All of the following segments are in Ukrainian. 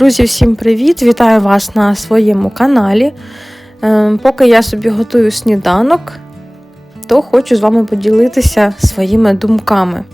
Друзі, всім привіт! Вітаю вас на своєму каналі. Е, Поки я собі готую сніданок, то хочу з вами поділитися своїми думками.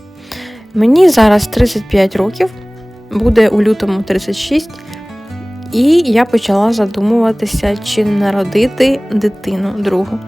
Мені зараз 35 років, буде у лютому 36, і я почала задумуватися, чи народити дитину другу.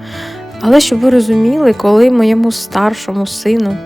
Але щоб ви розуміли, коли моєму старшому сину,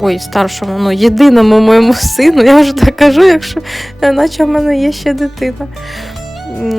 ой, старшому, ну єдиному моєму сину, я вже так кажу, якщо наче в мене є ще дитина.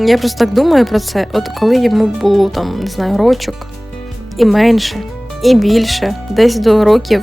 Я просто так думаю про це. От коли йому було там, не знаю, рочок, і менше, і більше, десь до років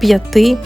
п'яти,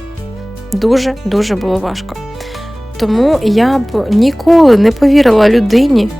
дуже-дуже було важко. Тому я б ніколи не повірила людині,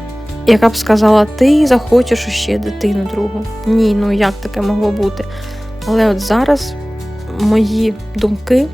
яка б сказала, ти захочеш ще дитину другу. Ні, ну як таке могло бути? Але от зараз мої думки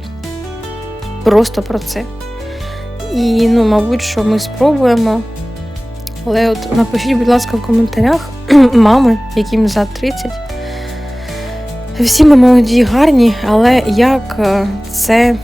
просто про це. І, ну, мабуть, що ми спробуємо. Але от напишіть, будь ласка, в коментарях мами, яким за 30. Всі ми молоді гарні, але як е, це.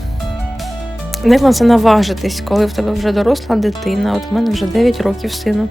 Як на це наважитись, коли в тебе вже доросла дитина, от в мене вже 9 років сину.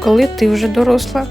Коли ти вже доросла,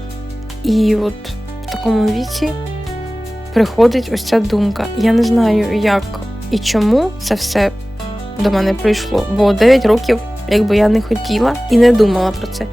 і от в такому віці приходить ось ця думка. Я не знаю, як і чому це все до мене прийшло, бо 9 років, якби я не хотіла і не думала про це.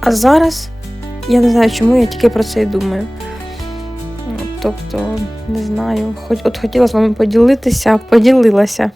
А зараз я не знаю, чому я тільки про це і думаю. Тобто, не знаю, хоч от хотіла з вами поділитися, поділилася.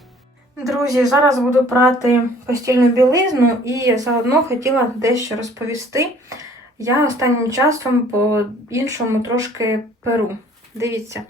Друзі, зараз буду прати постільну білизну і заодно хотіла дещо розповісти. Я останнім часом по-іншому трошки перу. Дивіться.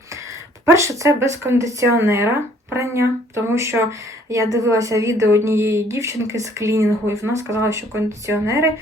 По-перше, це без кондиціонера прання, тому що я дивилася відео однієї дівчинки з клінінгу, і вона сказала, що кондиціонери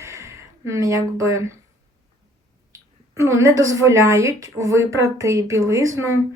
якби ну, не дозволяють випрати білизну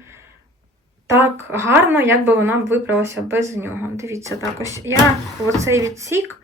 так гарно, як би вона випралася без нього. Дивіться, так ось я в оцей відсік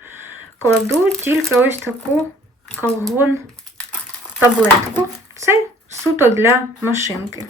кладу тільки ось таку колгон таблетку. Це суто для машинки.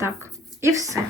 Так, і все.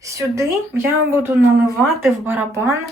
Сюди я буду наливати в барабан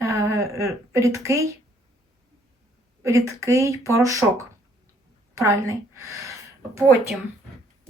е, е, рідкий, рідкий порошок пральний. Потім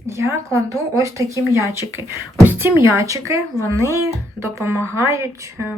я кладу ось такі м'ячики. Ось ці м'ячики, вони допомагають е,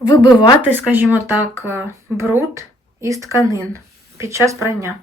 вибивати, скажімо так, е, бруд із тканин під час прання.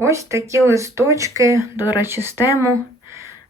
Ось такі листочки, до речі, стему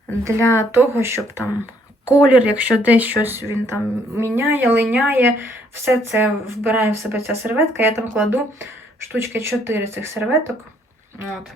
для того, щоб там колір, якщо десь щось він там міняє, линяє, все це вбирає в себе ця серветка. Я там кладу штучки 4 цих серветок. От.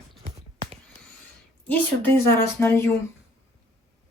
І сюди зараз налью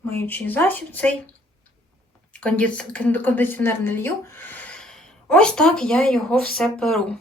миючий засіб цей кондиціонер не лью. Ось так я його все перу.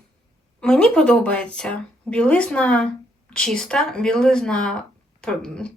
Мені подобається білизна чиста, білизна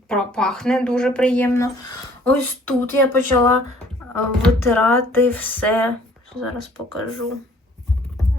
пропахне дуже приємно. Ось тут я почала витирати все. Зараз покажу.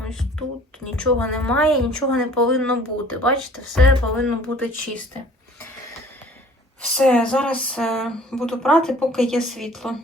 Ось тут нічого немає, нічого не повинно бути. Бачите, все повинно бути чисте. Все, зараз е, буду прати, поки є світло.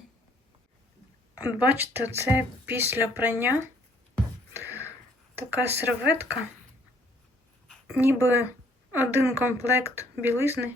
Бачите, це після прання така серветка, ніби один комплект білизни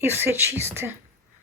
і все чисте.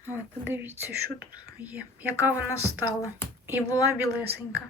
Але подивіться, що тут є, яка вона стала. І була білесенька.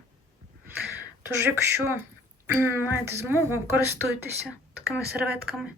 Тож, якщо маєте змогу, користуйтеся такими серветками.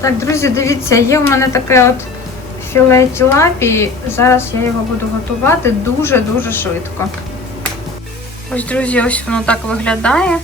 Так, друзі, дивіться, є в мене таке от філе тілапії. Зараз я його буду готувати дуже-дуже швидко. Ось, друзі, ось воно так виглядає.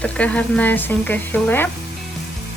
Таке гарнесеньке філе.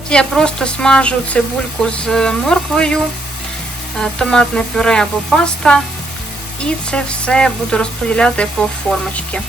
Я просто смажу цибульку з морквою, е, томатне пюре або паста. І це все буду розподіляти по формочці.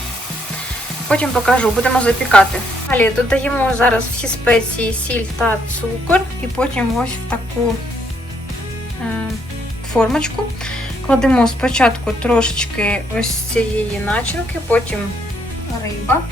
Потім покажу, будемо запікати. Далі додаємо зараз всі спеції, сіль та цукор. І потім ось в таку е, формочку. Кладемо спочатку трошечки ось цієї начинки, потім риба.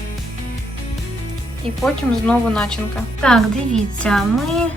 І потім знову начинка. Так, дивіться, ми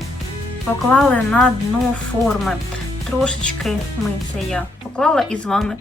поклали на дно форми. Трошечки ми це я поклала і з вами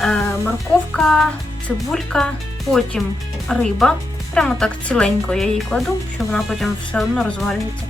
е, морковка, цибулька, потім риба. Прямо так ціленько я її кладу, щоб вона потім все одно розвалюється.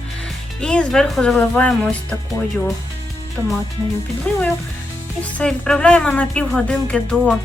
І зверху заливаємо ось такою томатною підливою. І все, відправляємо на півгодинки до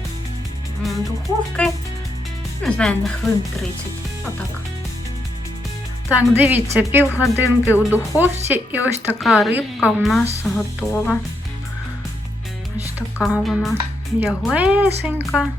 духовки. Не знаю, на хвилин 30. Отак. Так, дивіться, півгодинки у духовці і ось така рибка у нас готова. Ось така вона м'яглесенька.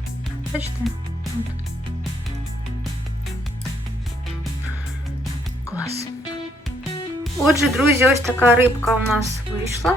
Бачите? От. Клас. Отже, друзі, ось така рибка у нас вийшла.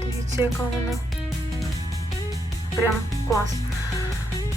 Дивіться, яка вона. Прям клас.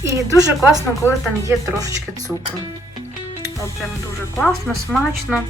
І дуже класно, коли там є трошечки цукру. Прям дуже класно, смачно.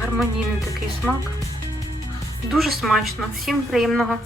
Гармонійний такий смак. Дуже смачно, всім приємного.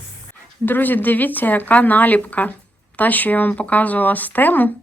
Друзі, дивіться, яка наліпка. Та, що я вам показувала з тему.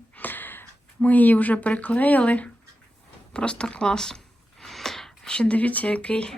Ми її вже приклеїли. Просто клас. Ще дивіться, який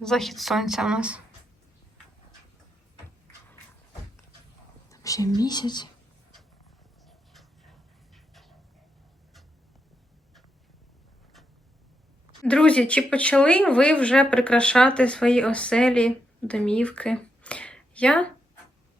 захід сонця у нас. Ще місяць. Друзі, чи почали ви вже прикрашати свої оселі, домівки? Я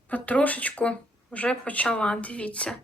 потрошечку вже почала, дивіться.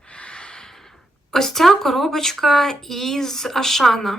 Ось ця коробочка із Ашана.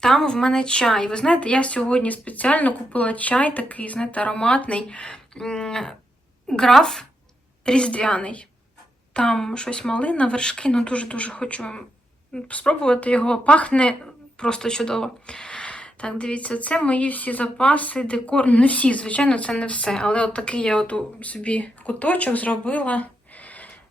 Там в мене чай. Ви знаєте, я сьогодні спеціально купила чай такий, знаєте, ароматний граф різдвяний. Там щось малина, вершки, ну дуже-дуже хочу спробувати його. Пахне просто чудово. Так, дивіться, це мої всі запаси, декор. Не всі, звичайно, це не все. Але от такий я от собі куточок зробила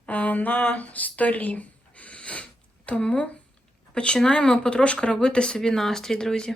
е, на столі. Тому починаємо потрошки робити собі настрій, друзі.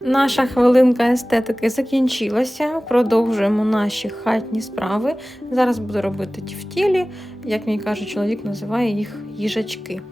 Наша хвилинка естетики закінчилася. Продовжуємо наші хатні справи. Зараз буду робити ті в тілі, як мій каже, чоловік називає їх їжачки.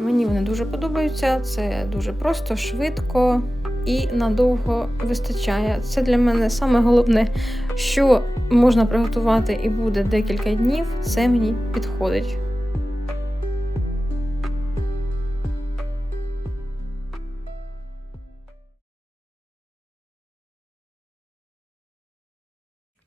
Мені вони дуже подобаються. Це дуже просто, швидко і надовго вистачає. Це для мене саме головне, що можна приготувати і буде декілька днів. Це мені підходить.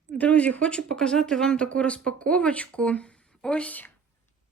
Друзі, хочу показати вам таку розпаковочку. Ось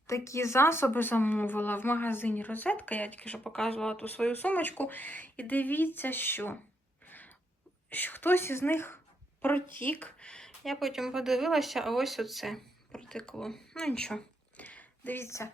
такі засоби замовила в магазині Розетка. Я тільки що показувала ту свою сумочку. І дивіться, що Що хтось із них протік. Я потім подивилася, а ось оце протекло. Ну нічого. Дивіться,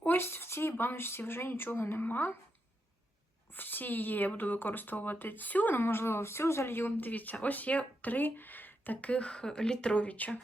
ось в цій баночці вже нічого нема. В цій є, я буду використовувати цю, ну, можливо, всю залью. Дивіться, ось є три таких літровіча.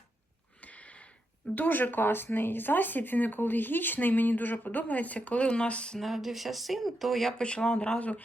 Дуже класний засіб, він екологічний, мені дуже подобається. Коли у нас народився син, то я почала одразу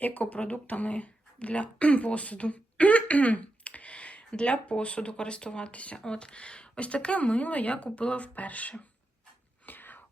екопродуктами для посуду. для посуду користуватися. От. Ось таке мило я купила вперше.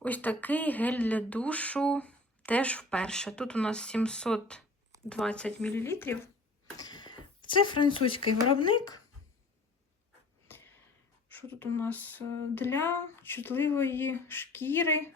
Ось такий гель для душу теж вперше. Тут у нас 720 мл. Це французький виробник. Що тут у нас е, для чутливої шкіри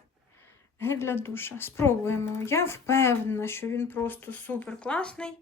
гель для душа. Спробуємо. Я впевнена, що він просто супер класний.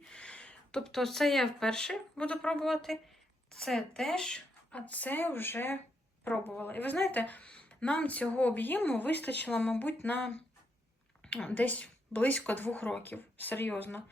Тобто, це я вперше буду пробувати. Це теж, а це вже пробувала. І ви знаєте, нам цього об'єму вистачило, мабуть, на десь близько двох років. Серйозно.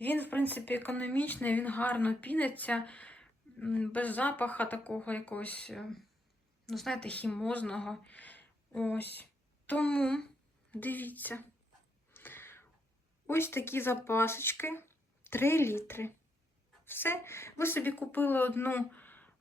Він, в принципі, економічний, він гарно піниться без запаха такого якогось, е, ну, знаєте, хімозного. Ось. Тому дивіться. Ось такі запасочки. 3 літри. Все. Ви собі купили одну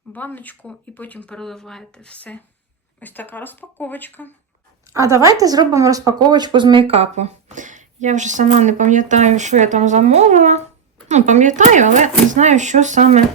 баночку і потім переливаєте все. Ось така розпаковочка. А давайте зробимо розпаковочку з мейкапу. Я вже сама не пам'ятаю, що я там замовила. Ну, пам'ятаю, але не знаю, що саме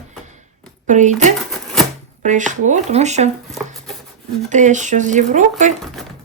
прийде, прийшло, тому що дещо з Європи,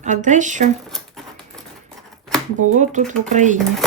а дещо було тут в Україні.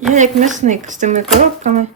Я як м'ясник з тими коробками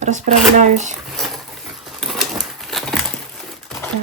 розправляюсь. Так.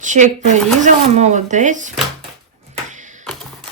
Чек порізала, молодець.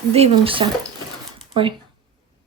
Дивимося. Ой,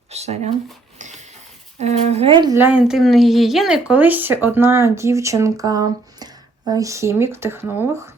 сорян. Е, Гель для інтимної гігієни. Колись одна дівчинка, е, технолог,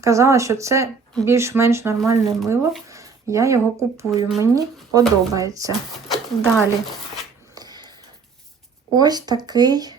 казала, що це більш-менш нормальне мило. Я його купую. Мені подобається. Далі. Ось такий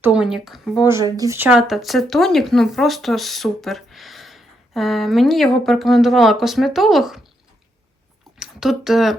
тонік. Боже, дівчата, це тонік, ну просто супер. Е, мені його порекомендувала косметолог. Тут е,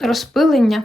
розпилення.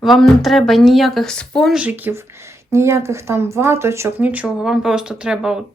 Вам не треба ніяких спонжиків, ніяких там ваточок, нічого. Вам просто треба от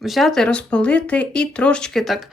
взяти, розпилити і трошечки так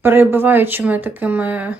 перебиваючими такими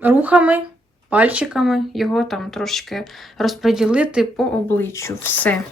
рухами, пальчиками його там трошки розподілити по обличчю. Все.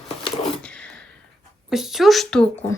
Ось цю штуку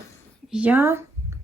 я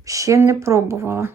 ще не пробувала.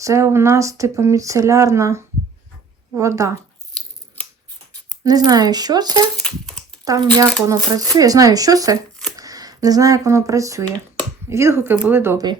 Це у нас типу міцелярна вода. Не знаю, що це. Там як воно працює. Знаю, що це. Не знаю, як воно працює. Відгуки були добрі.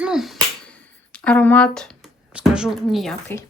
Ну, аромат, скажу, ніякий.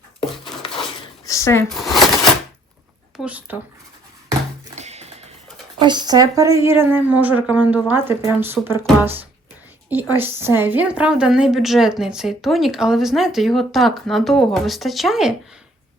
Все. Пусто. Ось це перевірене, можу рекомендувати, прям супер клас. І ось це. Він, правда, не бюджетний цей тонік, але ви знаєте, його так надовго вистачає.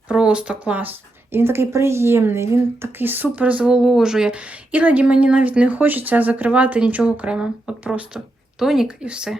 Просто клас. І він такий приємний, він такий супер зволожує. Іноді мені навіть не хочеться закривати нічого кремом. От просто тонік і все.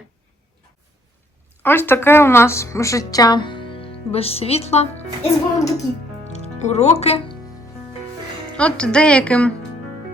Ось таке у нас життя без світла, Я зберу такі. уроки. От деяким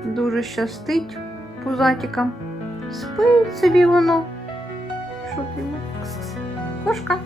дуже щастить пузатікам. Спить собі воно. Що ти? Кошка.